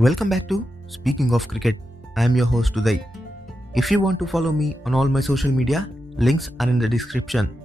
Welcome back to Speaking of Cricket. I am your host today. If you want to follow me on all my social media, links are in the description.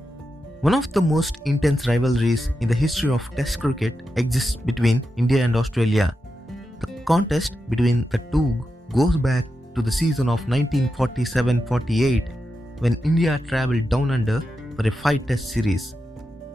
One of the most intense rivalries in the history of Test cricket exists between India and Australia. The contest between the two goes back to the season of 1947 48 when India travelled down under for a five test series.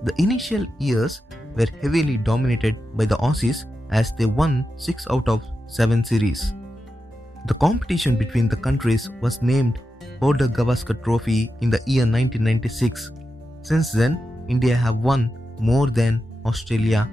The initial years were heavily dominated by the Aussies as they won 6 out of 7 series. The competition between the countries was named Border Gavaskar Trophy in the year 1996. Since then, India have won more than Australia.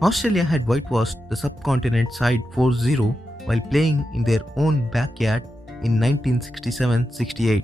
Australia had whitewashed the subcontinent side 4-0 while playing in their own backyard in 1967-68.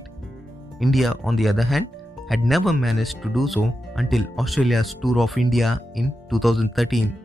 India, on the other hand, had never managed to do so until Australia's tour of India in 2013.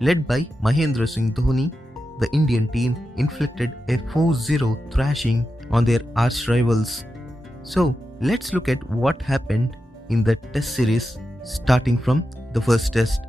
Led by Mahendra Singh Dhoni, the Indian team inflicted a 4-0 thrashing on their arch rivals. So, let's look at what happened in the test series starting from the first test.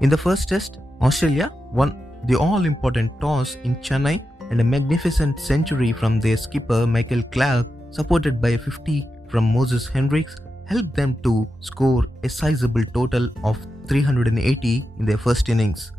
In the first test, Australia won the all important toss in Chennai and a magnificent century from their skipper Michael Clarke, supported by a 50 from Moises Henriques, helped them to score a sizable total of 380 in their first innings.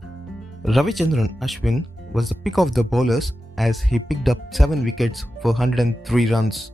Ravichandran Ashwin was the pick of the bowlers as he picked up 7 wickets for 103 runs.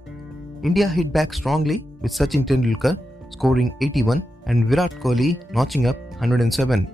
India hit back strongly with Sachin Tendulkar scoring 81 and Virat Kohli notching up 107.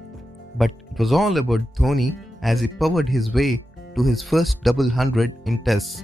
But it was all about Dhoni as he powered his way to his first double hundred in tests.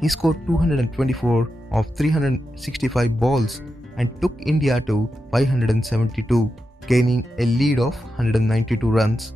He scored 224 of 365 balls and took India to 572, gaining a lead of 192 runs.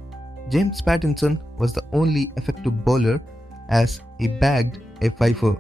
James Pattinson was the only effective bowler as he bagged a fifer.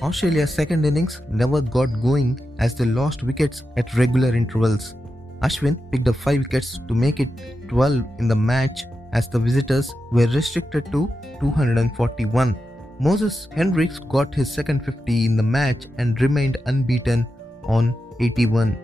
Australia's second innings never got going as they lost wickets at regular intervals. Ashwin picked up 5 wickets to make it 12 in the match as the visitors were restricted to 241. Moises Henriques got his second 50 in the match and remained unbeaten on 81.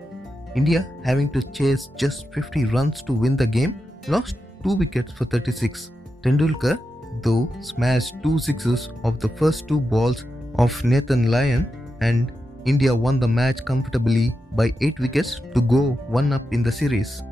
India, having to chase just 50 runs to win the game, lost 2 wickets for 36. Tendulkar, though, smashed 2 sixes of the first 2 balls of Nathan Lyon and India won the match comfortably by 8 wickets to go 1 up in the series.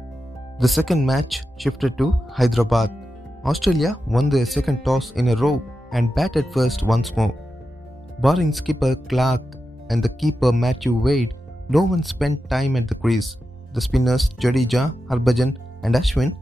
The second match shifted to Hyderabad. Australia won their second toss in a row and batted first once more. Barring skipper Clarke and the keeper Matthew Wade, no one spent time at the crease. The spinners Jadeja, Harbhajan, and Ashwin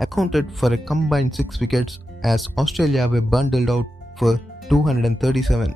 accounted for a combined 6 wickets as Australia were bundled out for 237.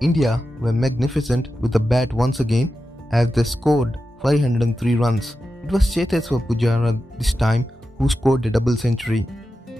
India were magnificent with the bat once again as they scored 503 runs. It was Cheteshwar Pujara this time who scored a double century.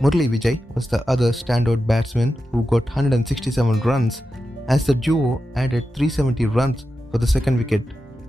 Murli Vijay was the other standout batsman who got 167 runs as the duo added 370 runs for the second wicket.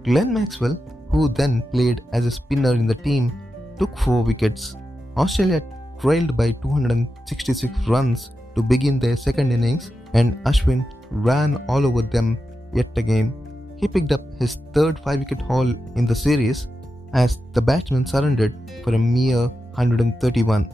Glenn Maxwell, who then played as a spinner in the team, took 4 wickets. Australia trailed by 266 runs to begin their second innings and Ashwin ran all over them yet again. He picked up his third 5 wicket haul in the series as the batsman surrendered for a mere 131.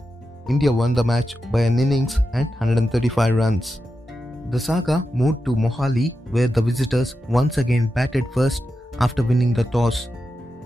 India won the match by an innings and 135 runs. The saga moved to Mohali where the visitors once again batted first after winning the toss.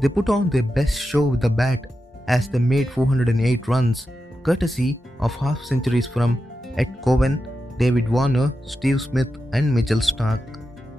They put on their best show with the bat as they made 408 runs, courtesy of half centuries from Ed Cowan, David Warner, Steve Smith, and Mitchell Starc.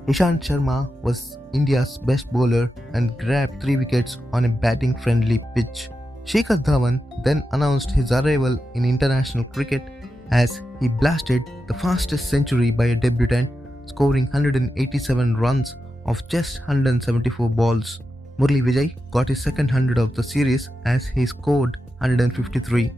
Ishant Sharma was India's best bowler and grabbed 3 wickets on a batting friendly pitch. Shikhar Dhawan then announced his arrival in international cricket as he blasted the fastest century by a debutant, scoring 187 runs of just 174 balls. Murli Vijay got his second 100 of the series as he scored 153.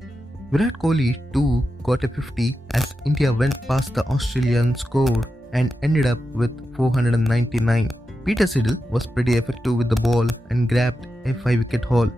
Virat Kohli too got a 50 as India went past the Australian score and ended up with 499. Peter Siddle was pretty effective with the ball and grabbed a 5 wicket haul.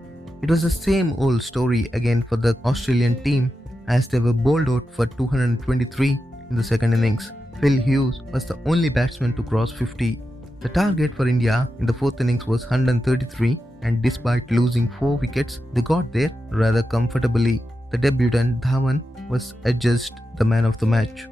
It was the same old story again for the Australian team as they were bowled out for 223 in the second innings. Phil Hughes was the only batsman to cross 50. The target for India in the fourth innings was 133 and despite losing 4 wickets, they got there rather comfortably. the debutant Dhawan was adjudged the man of the match.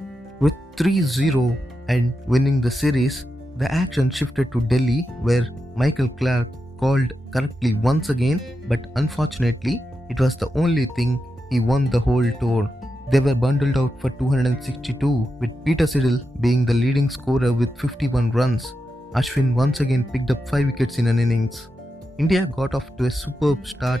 With 3 0 and winning the series, the action shifted to Delhi where Michael Clarke called correctly once again, but unfortunately, it was the only thing he won the whole tour. They were bundled out for 262, with Peter Siddle being the leading scorer with 51 runs. Ashwin once again picked up 5 wickets in an innings. India got off to a superb start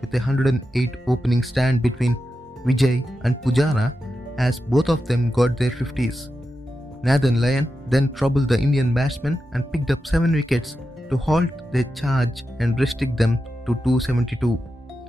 with a 108 opening stand between Vijay and Pujara as both of them got their 50s. Nathan Lyon then troubled the Indian batsmen and picked up 7 wickets to halt their charge and restrict them to 272.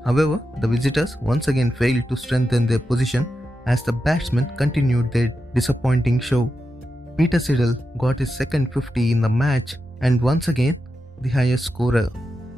However, the visitors once again failed to strengthen their position as the batsmen continued their disappointing show. Peter Siddle got his second 50 in the match and once again the highest scorer.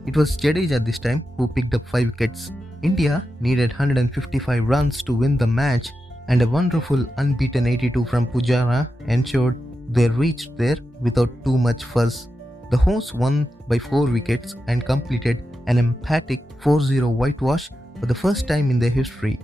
It was Jadeja this time who picked up 5 wickets. India needed 155 runs to win the match and a wonderful unbeaten 82 from Pujara ensured they reached there without too much fuss. The hosts won by 4 wickets and completed an emphatic 4 0 whitewash for the first time in their history.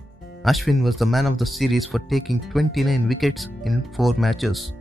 Ashwin was the man of the series for taking 29 wickets in 4 matches.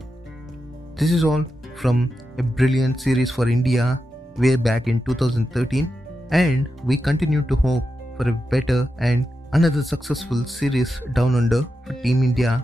This is all from a brilliant series for India way back in 2013, and we continue to hope for a better and another successful series down under for Team India.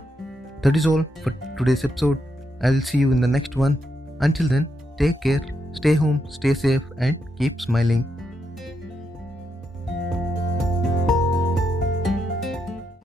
That is all for today's episode. I'll see you in the next one. Until then, take care, stay home, stay safe, and keep smiling.